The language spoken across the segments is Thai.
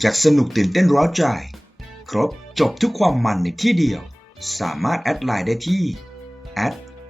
อยากสนุกตื่นเต้นร้าวใจ ครบจบทุกความมันในที่เดียว สามารถแอดไลน์ได้ที่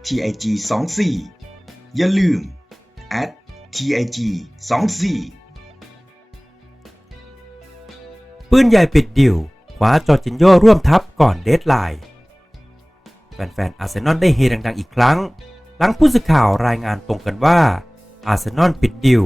@tig 2 4 อย่าลืม @tig 2 4 ปืนใหญ่ปิดดิวคว้าจอร์จินโยร่วมทัพก่อนเดดไลน์แฟนๆอาร์เซนอลได้เฮดังๆอีกครั้ง หลังผู้สื่อข่าวรายงานตรงกันว่าอาร์เซนอลปิดดิว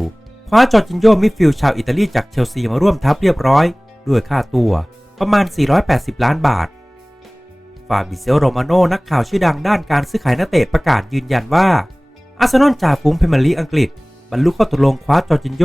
ว้าจอร์จินโยมิดฟิลด์ชาวอิตาลีจากเชลซีมาร่วมทัพเรียบร้อย ด้วยค่าตัวประมาณ 480 ล้านบาท ฟาบิเซลโรมาโนนักข่าวชื่อดังด้านการซื้อขายนักเตะประกาศยืนยันว่า อาร์เซนอลจ่าฝูงพรีเมียร์ลีกอังกฤษ บรรลุข้อตกลงคว้าจอร์จินโย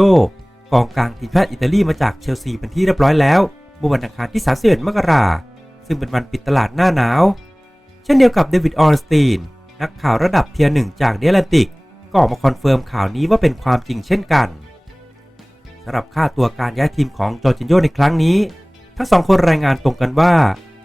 กองกลางทีมชาติอิตาลีมาจากเชลซีเป็นที่เรียบร้อยแล้วเมื่อวันอังคารที่ 31 มกราซึ่งเป็นวันปิดตลาดหน้าหนาว เช่นเดียวกับเดวิด ออร์สตีน นักข่าวระดับเทียร์หนึ่งจากเดลติก ก็ออกมาคอนเฟิร์มข่าวนี้ว่าเป็นความจริงเช่นกัน สำหรับค่าตัวการย้ายทีมของจอร์จินโยในครั้งนี้ ทั้งสองคนรายงานตรงกันว่า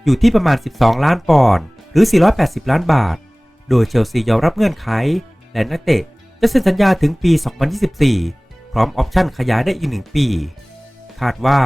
อยู่ที่ประมาณ 12 ล้านปอนด์หรือ 480 ล้านบาท โดยเชลซียอมรับเงื่อนไข และนักเตะจะเซ็นสัญญาถึงปี 2024 พร้อมออปชั่นขยายได้อีก 1 ปี คาดว่า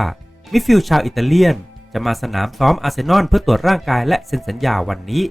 มิดฟิลด์ชาวอิตาเลียน จะมาสนามซ้อมอาร์เซนอลเพื่อตรวจร่างกายและเซ็นสัญญาวันนี้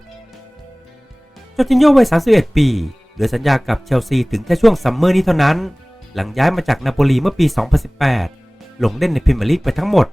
จอร์จินโยวัย 31 ปี เหลือสัญญากับเชลซีถึงแค่ช่วงซัมเมอร์นี้เท่านั้น หลังย้ายมาจากนาโปลีเมื่อปี 2018 ลงเล่นในพรีเมียร์ลีกไปทั้งหมด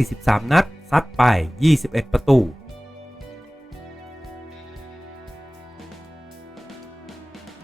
143 นัด ซัดไป 21 ประตู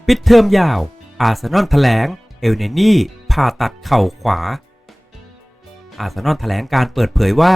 ปิดเทอมยาว อาร์เซนอลแถลง เอลเนนี่ผ่าตัดเข่าขวา อาร์เซนอลแถลงการเปิดเผยว่า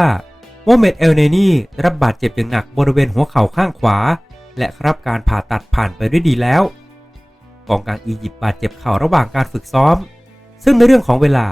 โมเมดเอลเนนี่รับบาดเจ็บอย่างหนักบริเวณหัวเข่าข้างขวา และครับการผ่าตัดผ่านไปด้วยดีแล้วกองกลางอียิปต์บาดเจ็บเข่าระหว่างการฝึกซ้อม ซึ่งในเรื่องของเวลา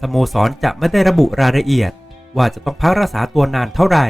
สโมสรจะไม่ได้ระบุรายละเอียด ว่าจะต้องพักรักษาตัวนานเท่าไหร่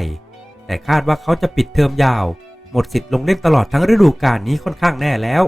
แต่คาดว่าเขาจะปิดเทอมยาว หมดสิทธิ์ลงเล่นตลอดทั้งฤดูกาลนี้ค่อนข้างแน่แล้ว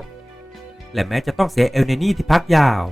และแม้จะต้องเสียเอลเนนี่ที่พักยาว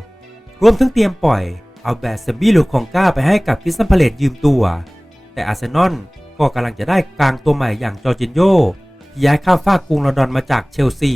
รวมถึงเตรียมปล่อยเอาแบสบี้ลูคองก้าไปให้กับคริสตันพาเลตยืมตัว แต่อาร์เซนอลก็กำลังจะได้กลางตัวใหม่อย่างจอร์จินโยที่ย้ายข้ามฟากกรุงลอนดอนมาจากเชลซี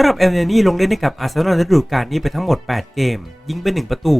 สำหรับเอลเนนี่ลงเล่นให้กับอาร์เซนอลในฤดูกาลนี้ไปทั้งหมด 8 เกม ยิงไป 1 ประตู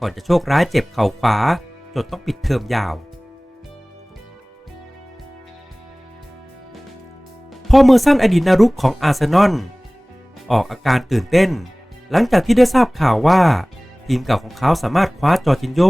ก่อนจะโชคร้ายเจ็บเข่าขวา จนต้องปิดเทอมยาว พอเมอร์สันอดีตนารุกของอาร์เซนอลออกอาการตื่นเต้น หลังจากที่ได้ทราบข่าวว่า ทีมเก่าของเขาสามารถคว้าจอร์จินโย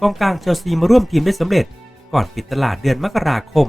กองกลางเชลซีมาร่วมทีมได้สำเร็จ ก่อนปิดตลาดเดือนมกราคม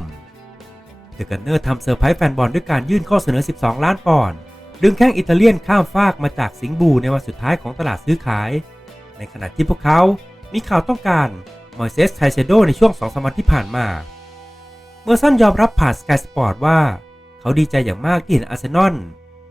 เดอะกันเนอร์ทำเซอร์ไพรส์แฟนบอลด้วยการยื่นข้อเสนอ 12 ล้านปอนด์ ดึงแข้งอิตาเลียนข้ามฟากมาจากสิงห์บูในวันสุดท้ายของตลาดซื้อขาย ในขณะที่พวกเขา มีข่าวต้องการมอยเซสไทเซโดในช่วง2สมัยที่ผ่านมา เมื่อสั้นยอมรับผ่านสกายสปอร์ตว่า เขาดีใจอย่างมากที่เห็นอาร์เซนอล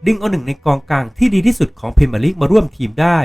ดึงเอาหนึ่งในกองกลางที่ดีที่สุดของพรีเมียร์ลีกมาร่วมทีมได้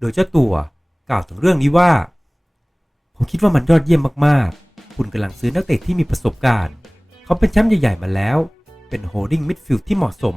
โดยเจ้าตัวกล่าวถึงเรื่องนี้ว่า ผมคิดว่ามันยอดเยี่ยมมากๆ คุณกำลังซื้อนักเตะที่มีประสบการณ์ เขาเป็นแชมป์ใหญ่ๆมาแล้ว เป็นโฮลดิ้งมิดฟิลด์ที่เหมาะสม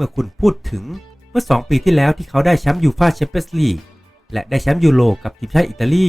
มื่อคุณพูดถึงเมื่อ 2 ปีที่แล้วที่เขาได้แชมป์ยูฟ่าแชมเปี้ยนส์ลีกและได้แชมป์ยูโรกับทีมชาติอิตาลี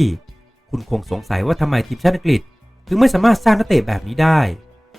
คุณคงสงสัยว่าทำไมทีมชาติอังกฤษ ถึงไม่สามารถสร้างนักเตะแบบนี้ได้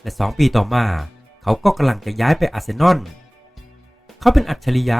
และ 2 ปีต่อมา เขาก็กำลังจะย้ายไปอาร์เซนอลเขาเป็นอัจฉริยะ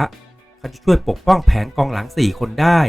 เขาจะช่วยปกป้องแผงกองหลัง 4 คนได้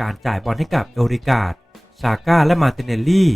การจ่ายบอลให้กับเอริกาดชาก้าและมาร์ติเนลลี่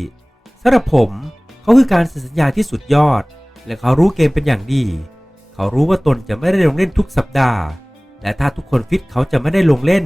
สำหรับผม เขาคือการเซ็นสัญญาที่สุดยอด และเขารู้เกมเป็นอย่างดี เขารู้ว่าตนจะไม่ได้ลงเล่นทุกสัปดาห์ และถ้าทุกคนฟิตเขาจะไม่ได้ลงเล่น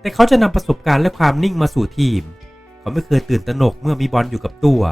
แต่เขาจะนำประสบการณ์และความนิ่งมาสู่ทีม เขาไม่เคยตื่นตระหนกเมื่อมีบอลอยู่กับตัว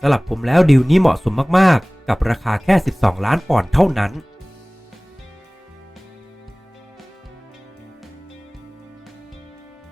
สำหรับผมแล้วดีลนี้เหมาะสมมากๆ กับราคาแค่ 12 ล้านปอนด์เท่านั้น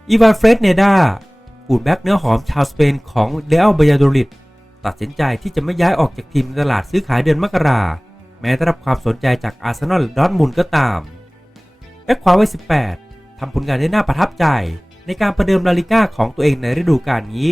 อีวานเฟรดเนดาฟูดแบ็กเนื้อหอมชาวสเปนของเดลบายาโดริดตัดสินใจที่จะไม่ย้ายออกจากทีมในตลาดซื้อขายเดือนมกรา แม้ได้รับความสนใจจากอาร์เซนอลดอทมุนก็ตามแบ็กขวาวัย 18 ทำผลงานได้น่าประทับใจ ในการประเดิมลาลิก้าของตัวเองในฤดูกาลนี้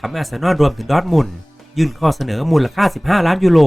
ทำให้อาร์เซนอลรวมถึงดอทมุนยื่นข้อเสนอมูลค่า 15 ล้านยูโร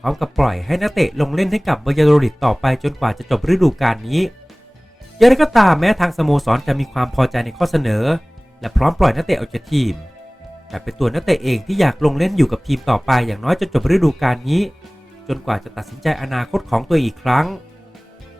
พร้อมกับปล่อยให้นักเตะลงเล่นให้กับบายาโดริดต่อไปจนกว่าจะจบฤดูกาลนี้อย่างไรก็ตามแม้ทางสโมสรจะมีความพอใจในข้อเสนอ และพร้อมปล่อยนักเตะออกจากทีม แต่เป็นตัวนักเตะเองที่อยากลงเล่นอยู่กับทีมต่อไปอย่างน้อยจนจบฤดูกาลนี้ จนกว่าจะตัดสินใจอนาคตของตัวอีกครั้ง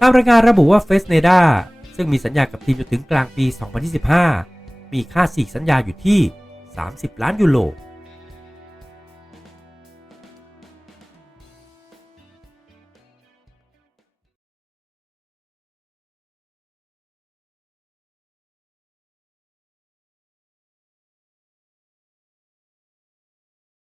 ตามรายงานระบุว่าเฟสเนดาซึ่งมีสัญญากับทีมจนถึงกลางปี 2025 มีค่าสี่สัญญาอยู่ที่ 30 ล้านยูโร